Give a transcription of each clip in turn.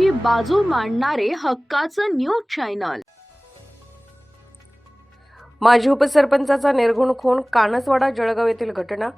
जनतेची बाजू मांडणारे हक्काचं न्यूज चॅनल. माजी उपसरपंचाचा निर्गुण खून कानसवाडा जळगाव येथील घटना.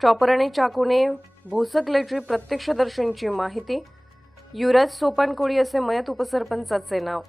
चॉपर आणि चाकूने भोसकल्याची प्रत्यक्षदर्शींची माहिती. युवराज सोपानकोळी असे मयत उपसरपंचाचे नाव.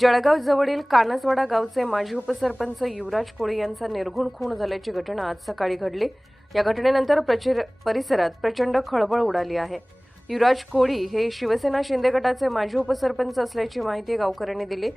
जळगाव जवळील कानसवाडा गावचे माजी उपसरपंच युवराज कोळी यांचा निर्घुण खून झाल्याची घटना आज सकाळी घडली. या घटनेनंतर प्रचिर परिसरात प्रचंड खळबळ उडाली आहे. युवराज कोळी हे शिवसेना शिंदे गटाचे माजी उपसरपंच असल्याची माहिती गावकऱ्यांनी दिली.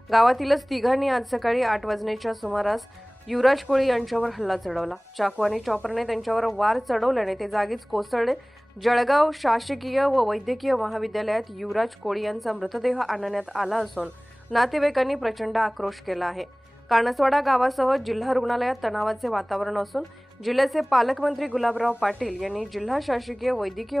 गावातीलच तिघांनी आज सकाळी आठ वाजण्याच्या सुमारास युवराज कोळी यांच्यावर हल्ला चढवला. चाकू आणि चॉपरने त्यांच्यावर वार चढवल्याने ते जागीच कोसळले. जळगाव शासकीय व वैद्यकीय महाविद्यालयात युवराज कोळी यांचा मृतदेह आणण्यात आला असून नातेवाईकांनी प्रचंड आक्रोश केला आहे. कानसवाडा गावासह जिल्हा रुग्णालयात तणावाचे वातावरण असून जिल्ह्याचे पालकमंत्री गुलाबराव पाटील यांनी जिल्हा शासकीय वैद्यकीय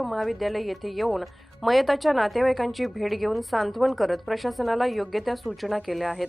महाविद्यालय येथे येऊन मयताच्या नातेवाईकांची भेट घेऊन सांत्वन करत प्रशासनाला योग्य त्या सूचना केल्या आहेत.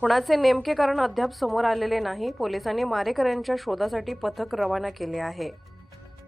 खुणाचे नेमके कारण अद्याप समोर आलेले नाही. पोलिसांनी मारेकऱ्यांच्या शोधासाठी पथक रवाना केले आहे.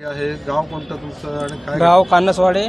आहे गाव कोणतं तुमचं आणि काय गाव कानसवाडे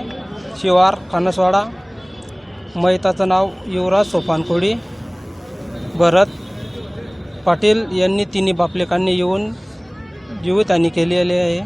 शिवार कानसवाडा. मैताचं नाव युवराज सोपानकोडी भरत पाटील यांनी तिन्ही बापलेकांनी येऊन जीवितहानी केलेली आहे.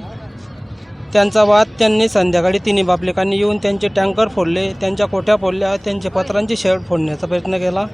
त्यांचा वाद त्यांनी संध्याकाळी तिन्ही बापलेकांनी येऊन त्यांचे टँकर फोडले त्यांच्या कोठ्या फोडल्या त्यांचे पत्रांची शेड फोडण्याचा प्रयत्न केला.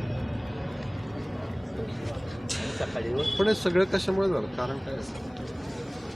पण हे सगळं कशामुळे झालं? कारण काय?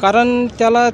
कारण त्याला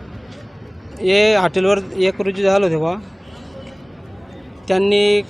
हे हॉटेलवर एक रोजी झालं तेव्हा. त्यांनी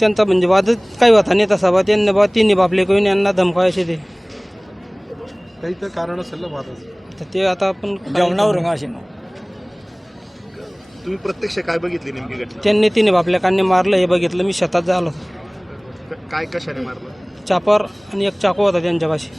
त्यांचा म्हणजे वादच काही होता नाही तसा बा त्यांनी बा तिन्ही बापले करून यांना धमकायचे ते. काही तर कारण असेल ना वादाचं. तर ते आता आपण जेवणावर तुम्ही प्रत्यक्ष काय बघितली नेमकी घटना? त्यांनी तिन्ही बापलेकांनी मारलं हे बघितलं मी शेतात झालो. क- काय कशाने मारलं? चापर आणि एक चाकू होता त्यांच्यापाशी.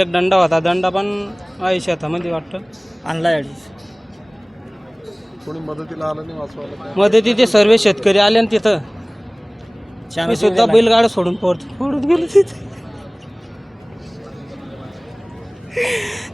एक दंडा होता. दंडा पण आहे शेतामध्ये वाटतं. आणला अडीच कोणी मदतीला आलं नाही वाचवायला? काय मध्ये तिथे सर्व शेतकरी आले ना तिथं. मी सुद्धा बैलगाडा सोडून पोहोच फोडून गेलो तिथे.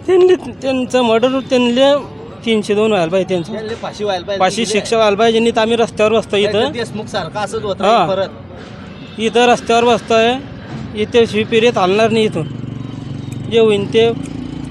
त्यांनी त्यांचं मर्डर त्यांनी तीनशे दोन व्हायला पाहिजे त्यांचं. फाशी व्हायला पाहिजे. पाचशे शिक्षा व्हायला पाहिजे तर आम्ही रस्त्यावर बसतो इथं. देशमुख सारखा असंच हा. होतं परत. इथं रस्त्यावर बसतोय इथे शिपिरीत हलणार नाही इथून. जे होईन ते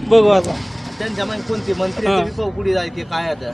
बघू आता. त्यांच्या मागे कोणते मंत्री हा. ते बी कुठे जायचे काय आता?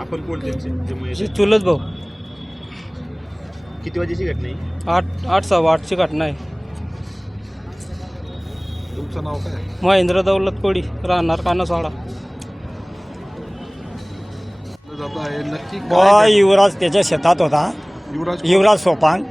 आपण कोण त्यांचे? जे जी? चुलत भाऊ. किती वाजेची घटना आहे? आठ आठ सव्वा आठची घटना आहे. तुमचं नाव काय? महेंद्र दौलत कोडी राहणार कानसवाडा. जात आहे नक्की बुवा काय घड- युवराज त्याच्या शेतात होता. युवराज युवराज सोपान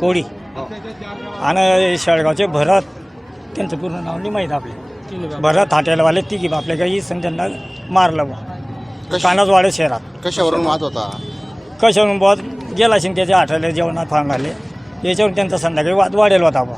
कोळी. हा. आणि शेळगावचे भरत त्यांचं पूर्ण नाव नाही माहीत आपले. भरत हॉटेलवाले तिघी आपले काही सण त्यांना मारलं बुवा. कानसवाडे शहरात. कशावरून वाद होता? कशावरून बुवा गेला असेल त्याच्या हॉटेल जेवणात फार्म आले याच्यावर त्यांचा संध्याकाळी वाद वाढेल होता बुवा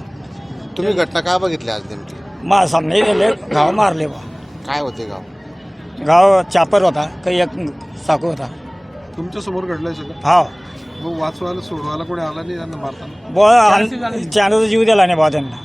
तुम्ही घटना काय बघितली आज नेमकी? मा सामने गेले गाव मारले बुवा काय होते गाव? गाव चापर होता काही एक साकू होता. तुमच्यासमोर घडलंय सगळं? हा मग वाचवायला सोडवायला कोणी आला नाही त्यांना मारताना? जीव दिला नाही बुवा त्यांना.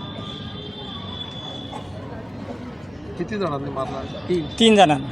किती जणांनी मारला? तीन जणांना.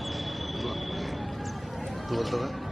तू बोलतो का?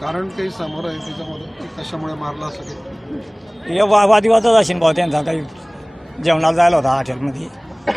कारण काही समोर आहे त्याच्यामध्ये की कशामुळे मारला असं काही? हे वा वादिवादच असेल भाऊ त्यांचा. काही जेवणाला जायला होता हॉटेलमध्ये.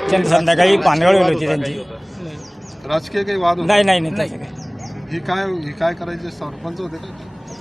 त्यांनी संध्याकाळी पानगळ होती त्यांची. राजकीय काही वाद होता? नाही नाही नाही तसं काही. ही काय ही काय करायचे? सरपंच होते का?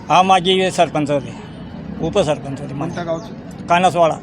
हा माझी सरपंच होते. उपसरपंच होते कोणत्या म्हणता गावचे? कानसवाडा.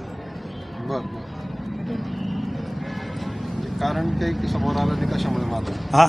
बर बर. म्हणजे कारण काही की समोर आलं नाही कशामुळे मारलं? हा.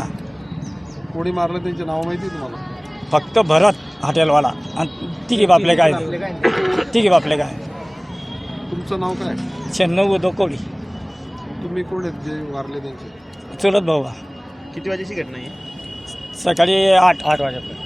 कोणी मारलं? त्यांचे नाव माहिती आहे तुम्हाला? फक्त भरत हॉटेलवाला. आणि तिघी बापले काय? तिघी बापले काय? तुमचं नाव काय? शहाण्णव उदो कोडी तुम्ही कोण आहेत जे वारले त्यांचे? चुलत भाऊ. हा. किती वाजेची घटना आहे? सकाळी आठ आठ वाजेपर्यंत.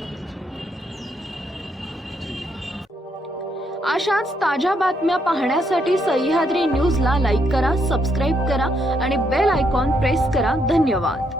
अशाच ताज्या बातम्या पाहण्यासाठी सह्याद्री न्यूजला लाईक करा सबस्क्राईब करा आणि बेल आयकॉन प्रेस करा. धन्यवाद.